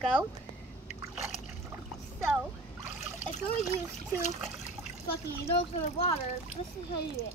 go. So, if you're used to plucking your nose in the water, this is how you do it.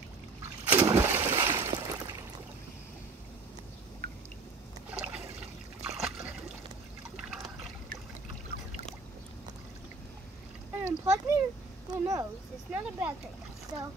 And plugging your nose is not a bad thing. So,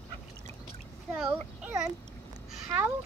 so, and how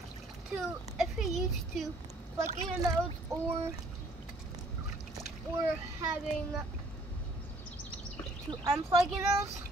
to, if you're used to plugging your nose or, or having to unplug your nose,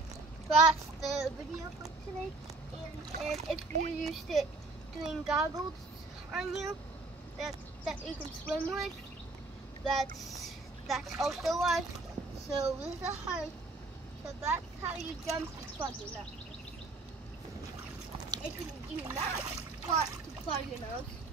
that's the video for today. And, and if you're used to doing goggles on you that, that you can swim with, that's, that's also why. So this is how so that's how you jump to plug your nose. If you do not want to plug your nose,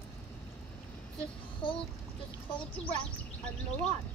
just hold just hold your breath under the water.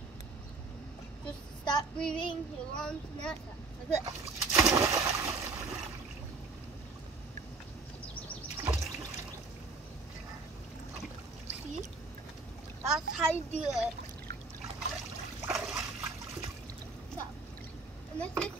Stop breathing your lungs and stuff. Like. See? That's how you do it. So, and this is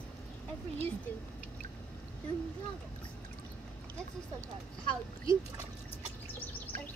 if we're used to doing goggles. This is sometimes how you do it.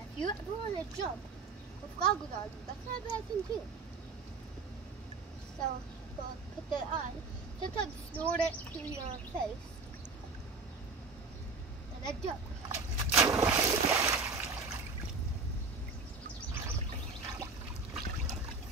If you ever want to jump with goggles on, that's not a bad thing too. So, so put that on. Sometimes snort it to your face. And then jump.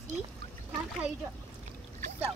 See? That's how you jump. So,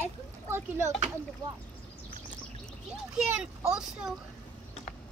if you plug your nose underwater, you can also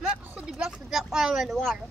not hold your breath for that long water.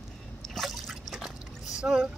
So,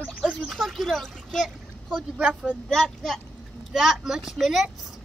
if, if you you can't hold your breath for that that that much minutes.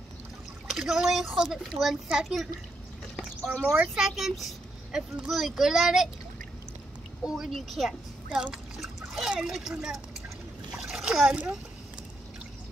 You can only hold it for one second or more seconds if you're really good at it, or you can't. So, and if not,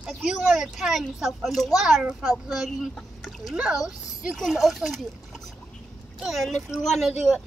if you want to time yourself underwater without plugging your nose, you can also do it. And if you want to do it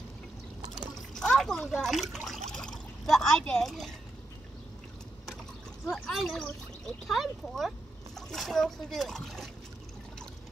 goggles on, that I did, but I know a time for, you can also do it.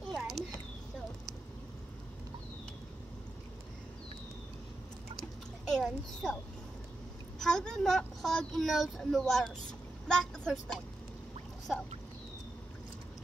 And so, and so, how to not plug your nose in the water? That's the first thing. So,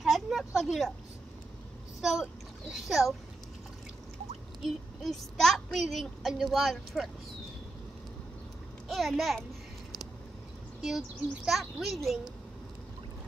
how to not plug your nose? So, so you you stop breathing underwater first, and then you you stop breathing,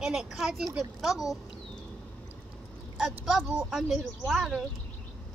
and it causes a bubble, a bubble under the water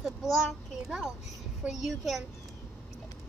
to block your nose, for you can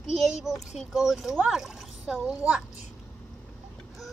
be able to go in the water. So watch.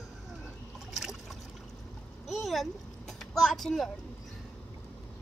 And lots to learn.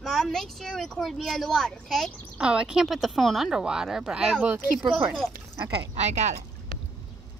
Mom, make sure you record me underwater, okay? Oh, I can't put the phone underwater, but I will keep recording. Okay, I got it.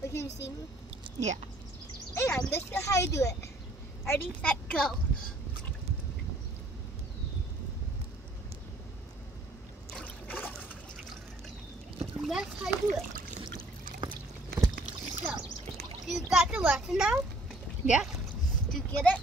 But can you see me? Yeah. And this is how you do it. Ready, set, go. And that's how you do it. So, you got the lesson now? Yeah. Do you get it?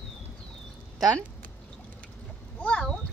Done? Well,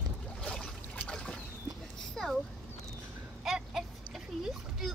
so, if, if, if you used to do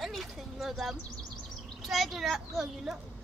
anything with them, try to not blow your nose.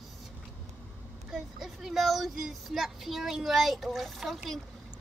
Because if your nose is not feeling right or something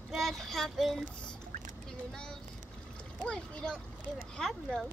bad happens to your nose, or if you don't even have a nose,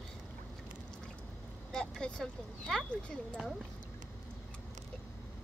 that could something happen to your nose,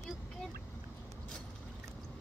you can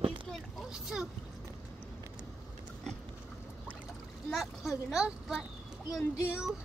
you can also not plug your nose, but you can do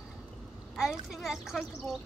anything that's comfortable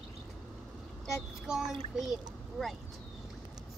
that's going for you, right?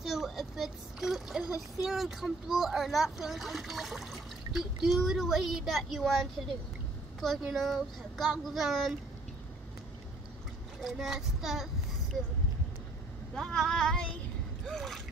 So if it's if it's feeling comfortable or not feeling comfortable, do, do the way that you want to do. Plug your nose, have goggles on, and that stuff. So, bye.